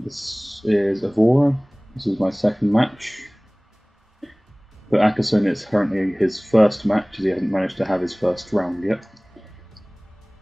This is Avora. This is my second match. But Acerson, it's currently his first match as he hasn't managed to have his first round yet,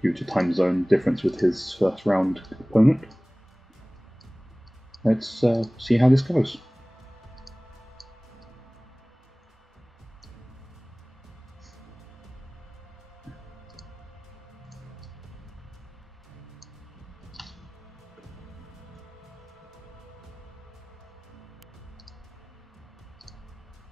due to time zone difference with his first round opponent. Let's uh, see how this goes.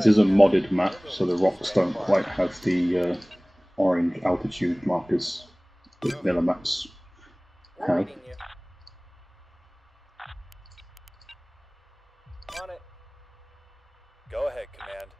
This is a modded map, so the rocks don't quite have the uh, orange altitude markers that vanilla maps have. reading you. On it. Go ahead, Command.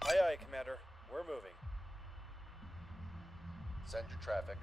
Aye, aye, Commander. We're moving. Send your traffic.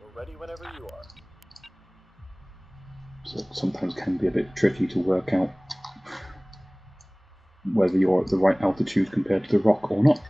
We're ready whenever you are. So it sometimes can be a bit tricky to work out whether you're at the right altitude compared to the rock or not.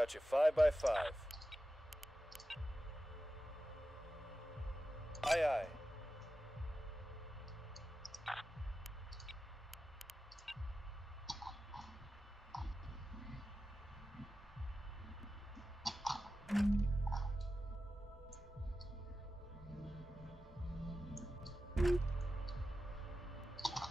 Got you five by five. Aye, aye.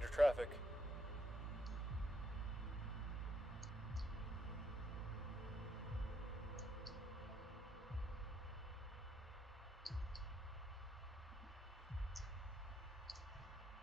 Traffic.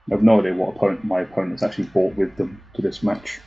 I have no idea what opponent my opponent's actually brought with them to this match,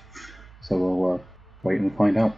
so we'll uh, wait and find out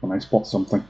when I spot something.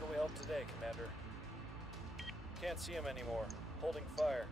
Can we help today, Commander? Can't see him anymore. Holding fire.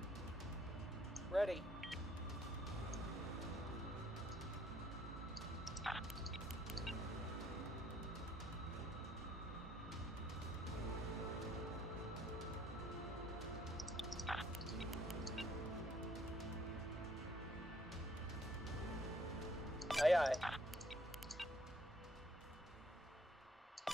Ready. Aye, aye.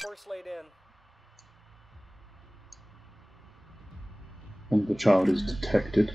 Force laid in. The child is detected,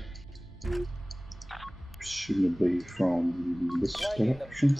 presumably from this direction.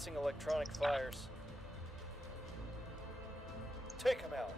Commencing electronic fires. Take him out.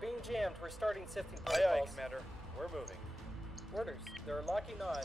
Being jammed. We're starting sifting Aye, aye. Commander. We're moving. Orders. They're locking on.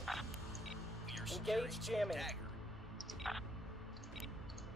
Engage jamming.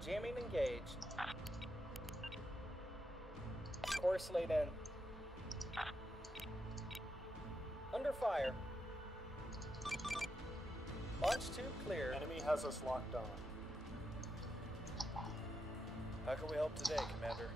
Jamming engaged. Course laid in. Under fire. Launch tube clear. Enemy has us locked on. How can we help today, Commander?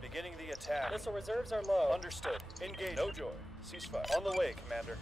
Beginning the attack. Missile reserves are low. Understood. Engage. No joy. Ceasefire. On the way, Commander.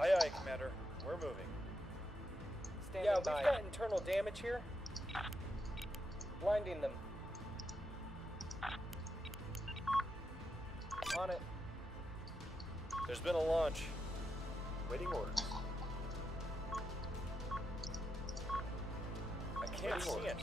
Aye, aye, Commander. We're moving. Standing yeah, we've by. got internal damage here. Blinding them. On it. There's been a launch. Waiting orders. I can't see it.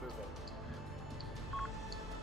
Moving.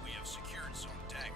We have secured Zone Dagger.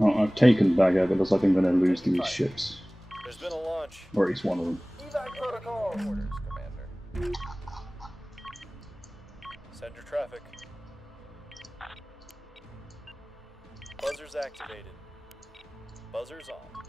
Oh, I've taken Dagger, but it looks like I'm going to lose these ships. There's been a launch. Or at least one of them. Evac protocol. Orders, Commander. Send your traffic. Buzzers activated. Buzzers on.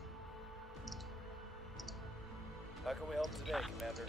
How can we help today, Commander?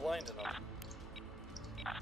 Blinding them.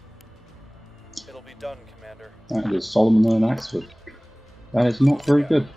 It'll be done, Commander. That is Solomon and Axford. That is not very good.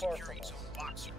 Far from us. Zone Boxer.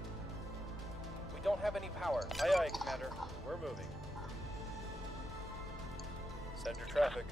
We don't have any power. Aye, aye, Commander. We're moving. Send your traffic.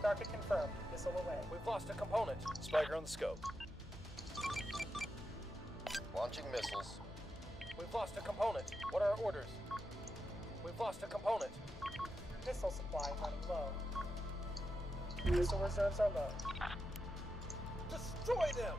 Target confirmed. Missile away. We've lost a component. Spiker on the scope. Launching missiles. We've lost a component. What are our orders? We've lost a component. Missile supply running low. Missile reserves are low. Destroy them!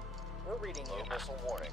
We're reading Low you. missile warning.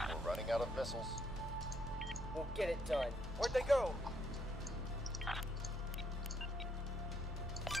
We're running out of missiles. We'll get it done. Where'd they go?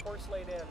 Course laid in.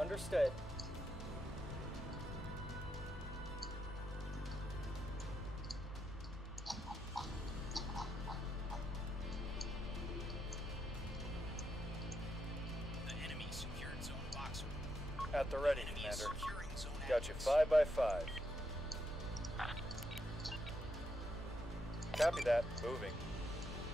Understood.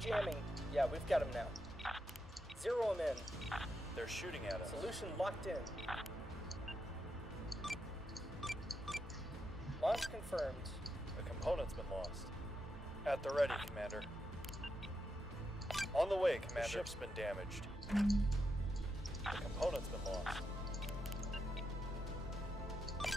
Jamming. Yeah, we've got him now. Zero him in. They're shooting at us. Solution locked in. Launch confirmed. The component's been lost. At the ready, Commander. On the way, Commander. The ship's been damaged. The component's been lost.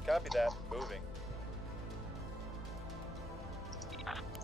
Copy that. Moving.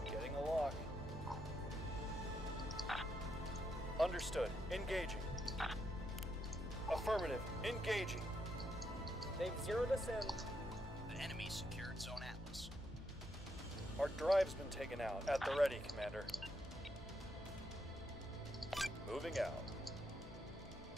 Getting a lock. Understood. Engaging. Affirmative. Engaging. They've zeroed us in. The enemy secured Zone Atlas. Our drive's been taken out. At the ready, Commander. Moving out.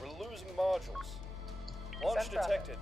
We're losing modules. Launch Send traffic. detected.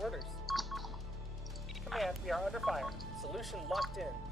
Orders. Command, we are under fire. Solution locked in.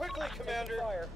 Quickly, Commander! Fire.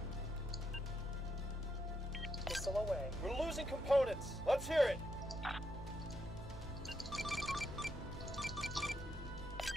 Missile away. We're losing components. Let's hear it.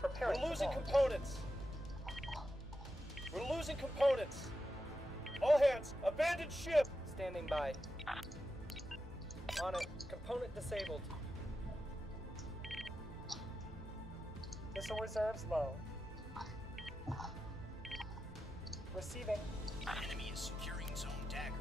Preparing. We're losing components. We're losing components. All hands, abandon ship. Standing by. On it. Component disabled. Missile reserves low. Receiving. The enemy is securing Zone Dagger.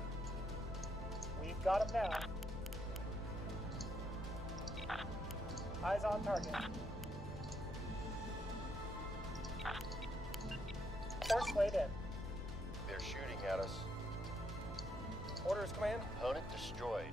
We've got him now. Eyes on target. Force laid in. They're shooting at us. Orders, command. Opponent destroyed.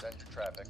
Send your traffic.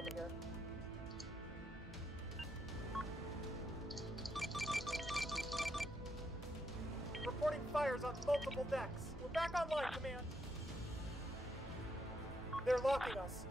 Over here. Reporting fires on multiple decks. We're back online, command. They're locking us.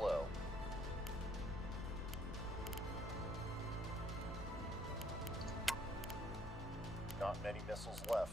Low. Not many missiles left.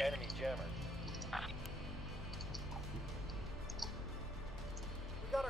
Enemy jammer.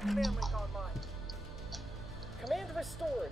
Command link online. Command restored.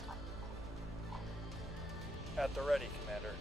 At the ready, Commander.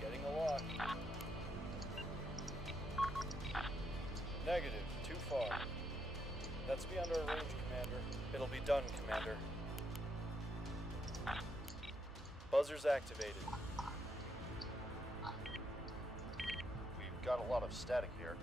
Getting a lock. Negative. Too far. That's beyond our range, Commander. It'll be done, Commander. Buzzer's activated. We've got a lot of static here.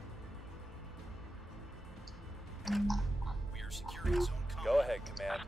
Are securing Zone. Go ahead, Command.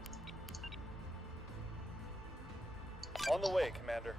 On the way, Commander.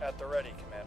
At the ready, Commander.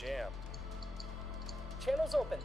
We're being jammed. Channels open.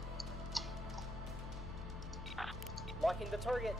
Locking the target.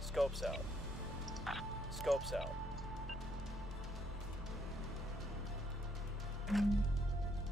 Scopes out. Scopes out.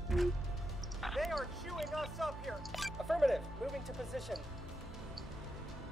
They are chewing us up here. Affirmative. Moving to position.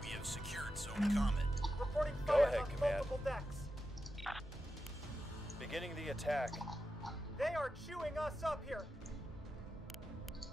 We have secured Zone Comet. Reporting Go ahead, on Command. multiple decks. Beginning the attack. They are chewing us up here.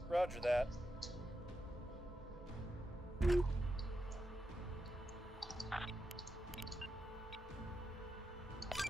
Roger that.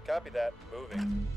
Copy that. Moving.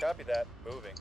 Copy that. Moving.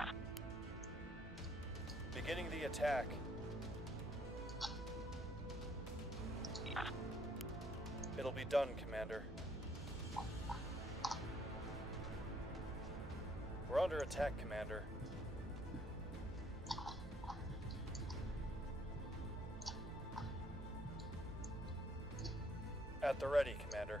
The ready, Commander.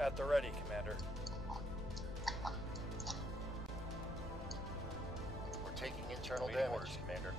At the ready, Commander. We're taking internal Waiting damage, orders. Commander.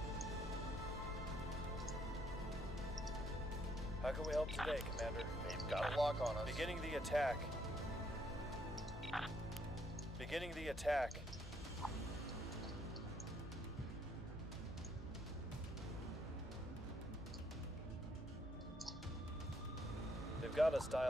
How can we help today, Commander? They've got a lock on us. Beginning the attack. Beginning the attack.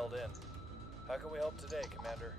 Dialed in. How can we help today, Commander?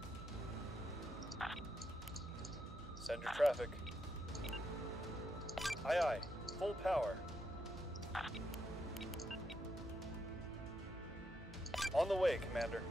Send your traffic. Aye aye. Full power. On the way, Commander.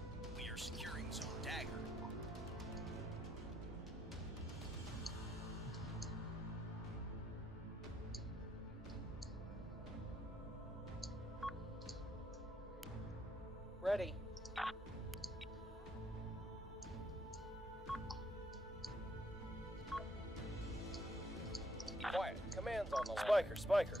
Spiker.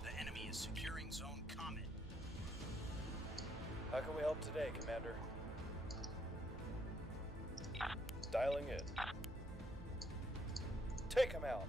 The enemy is securing Zone Comet. How can we help today, Commander? Dialing in. Take him out.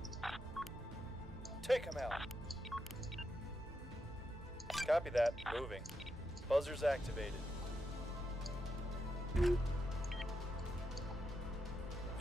Take him out. Copy that. Moving. Buzzers activated. We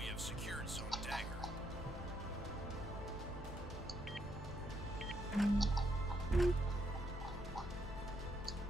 have secured Zone Dagger.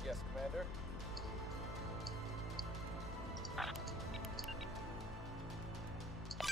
Yes, Commander.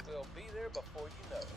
We'll be there before you know it.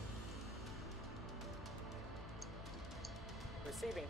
Receiving.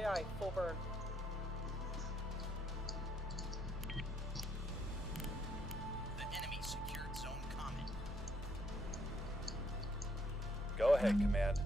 Aye, aye. Full burn. The enemy secured Zone Comet. Go ahead, Command.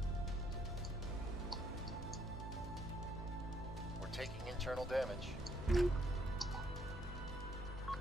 We're taking internal damage.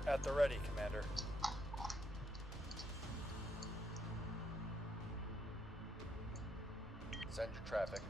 At the ready, Commander. Send your traffic.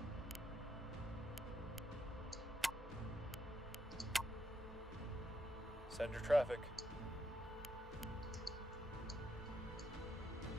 Send your traffic.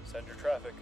Send your traffic.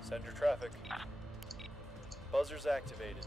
Send your traffic. Buzzers activated.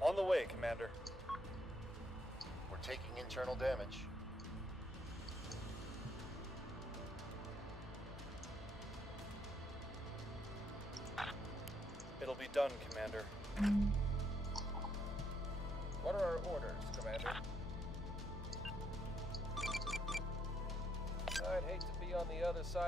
On the way, Commander. We're taking internal damage.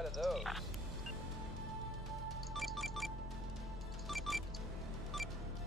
Of those.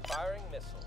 Firing missiles.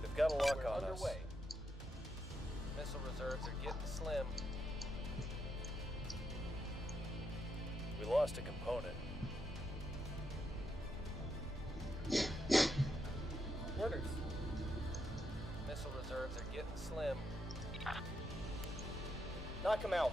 They've got a lock We're on underway. us. Missile reserves are getting slim. We lost a component. Knock him out.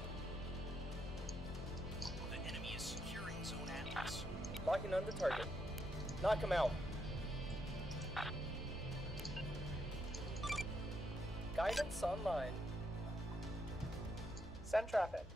The enemy is securing Zone Atlas. Locking on the target. Knock him out. Guidance online. Send traffic.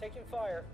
Taking fire.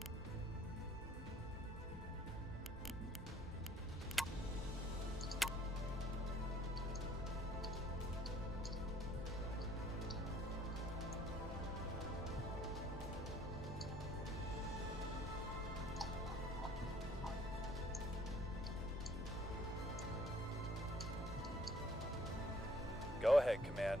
Go ahead, Command.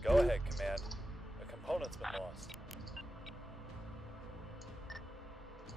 Go ahead, Command. A component's been lost.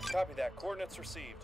Copy that. Coordinates received.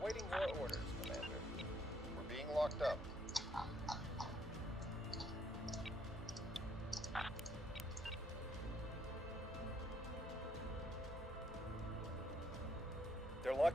Awaiting your orders, Commander. We're being locked up.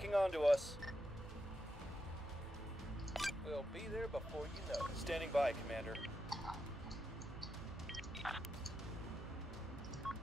Locking onto us. We'll be there before you know it. Standing by, Commander.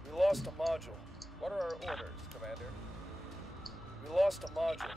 We lost a module. What are our orders, Commander? We lost a module.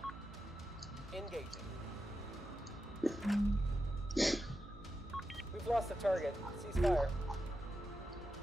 Engaging. We've lost the target. Cease fire.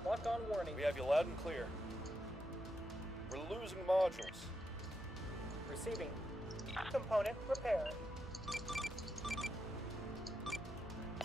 Lock on warning. We have you loud and clear. We're losing modules. Receiving. Component repaired.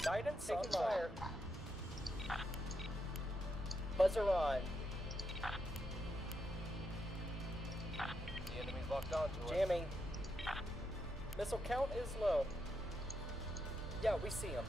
Guidance taking fire. Buzzer on. The enemy's locked onto us. Jamming. Missile count is low. Yeah, we see him.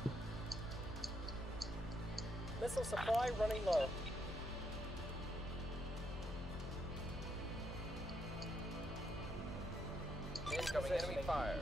Missile supply running low. Fire.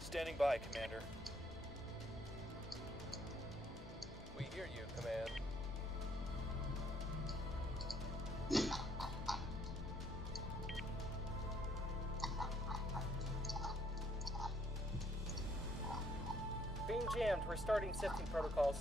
Standing by, Commander. Sifting protocols.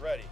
Ready.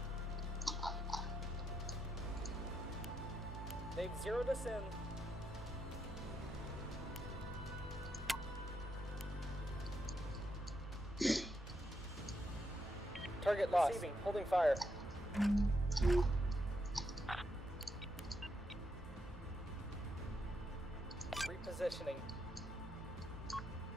They've zeroed us in. Target lost. Receiving. Holding fire.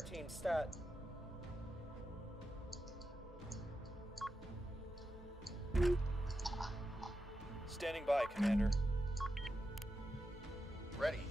Team stat. Standing by, Commander. Ready.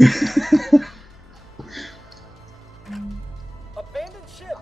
Abandoned ship.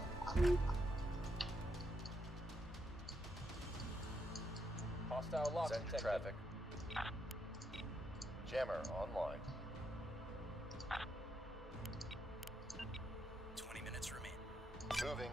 Hostile lock Send detected. traffic. Jammer online. 20 minutes remain. Moving.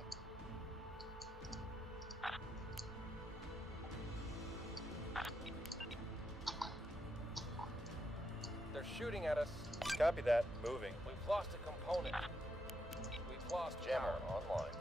They're shooting at us. Copy that. Moving. We've lost a component. We've lost Jammer power. online.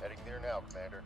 Heading there now, Commander.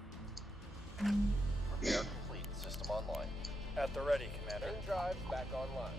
Repair complete. System online. At the ready, Commander. Main drives back online.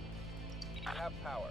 We have power.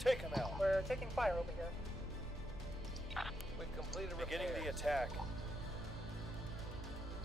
Take him out. We're taking fire over here. We've completed Beginning the attack.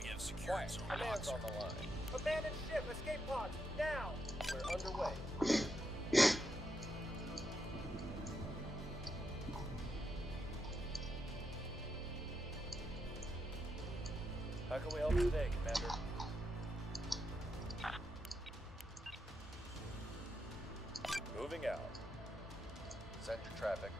We have secured Quiet. zone Command's on the line. Abandoned ship. Escape pods. Now. We're underway. How can we help today,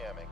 Jamming.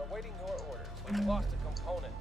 Awaiting your orders. We've lost a component.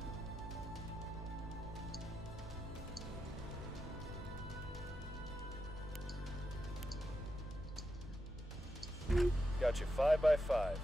Got you five by five.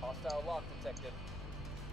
Hostile lock detected.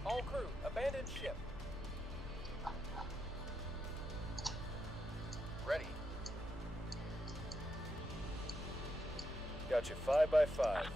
All crew, abandon ship. Ready. Got you five by five.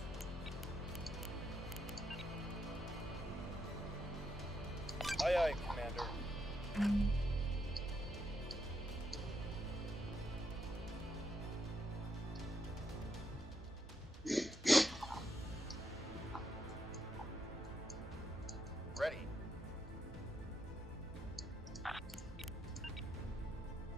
Aye, aye,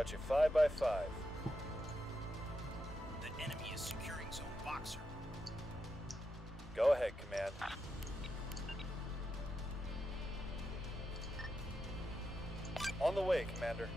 Got you five by five. The enemy is securing zone boxer. Go ahead, Command. On the way, Commander.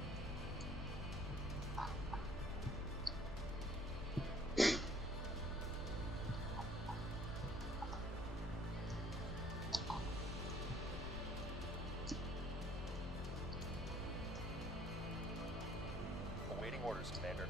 Orders, Commander.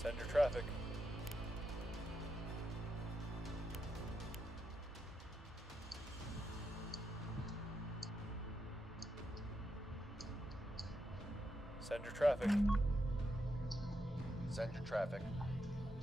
Send your traffic. Send your traffic. Send your traffic.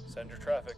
Send your traffic.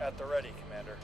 At the ready, Commander.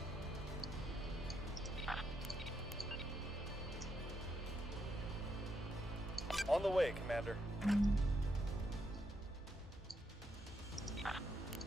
On the way, Commander.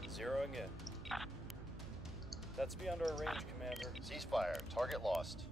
Zeroing in. That's beyond our range, Commander. Ceasefire. Target lost.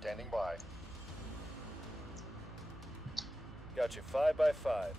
Standing by. Got you five by five.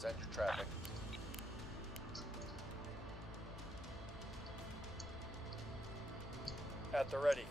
Send your traffic. At the ready,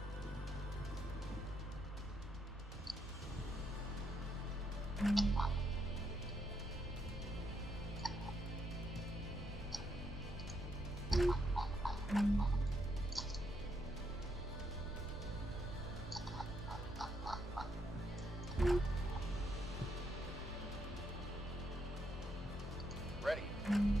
How can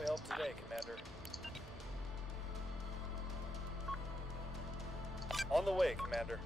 we help today, Commander? On the way, Commander.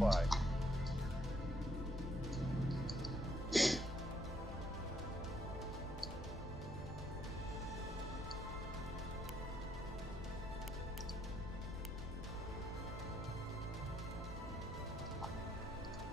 How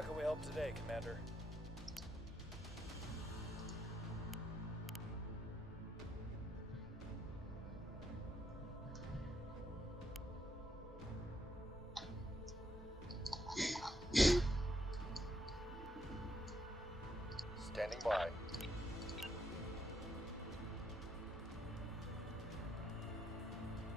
can we help today, Commander?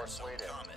Have secured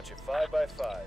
Got you five by five.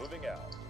Moving out.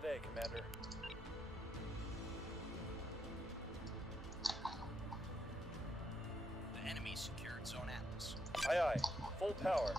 Today, Commander? The enemy secured Zone Atlas. Aye aye. Full power.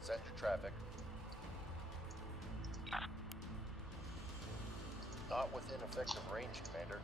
Send your traffic. Not within effective range, Commander.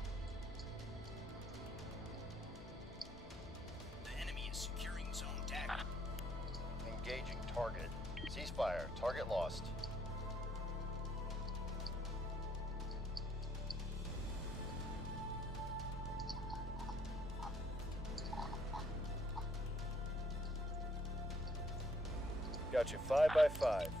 Got you five by five.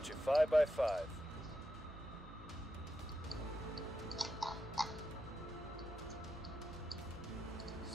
Got you five by five.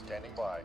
Standing by.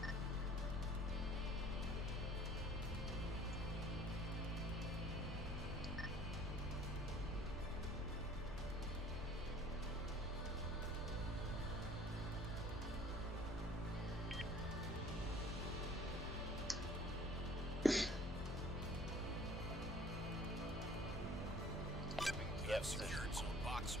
Have position. secured Zone Boxer.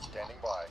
Standing by.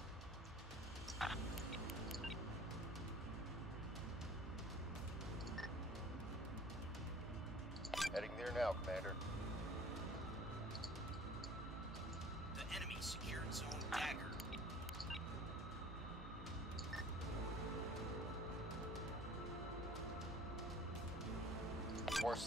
Heading there now, Commander.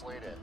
Laid in.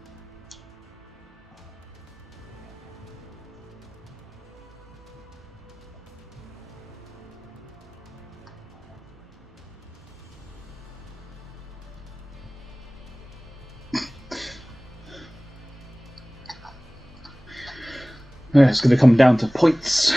It's going to come down to points.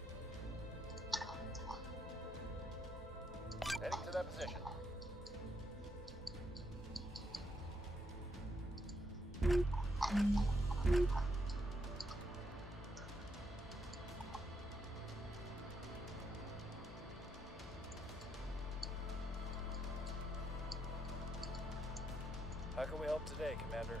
Can we help today, Commander?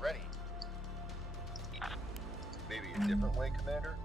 Ready. Maybe a different way, Commander?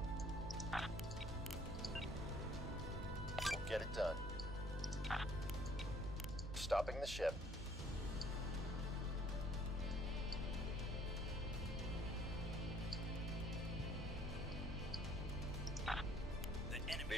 We'll get it done. Stopping the ship.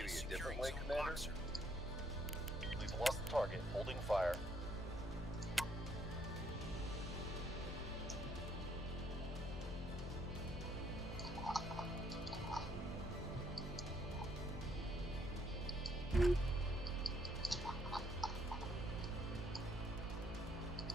The enemy Maybe is a different way, Commander? boxer. We've lost the target. Holding fire.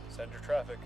Send your traffic.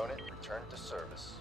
Component returned to service.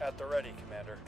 At the ready, Commander.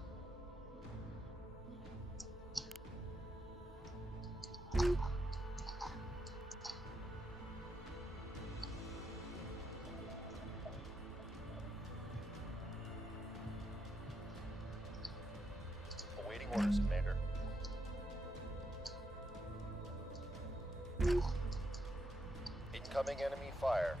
Incoming enemy fire.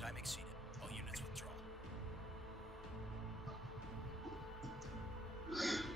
Time exceeded. All units withdraw.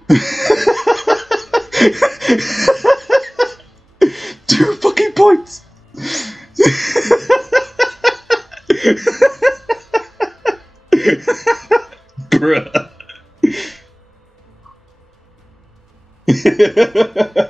Two fucking points! Bruh.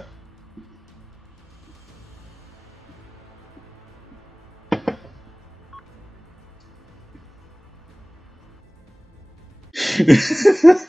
ハハハハ。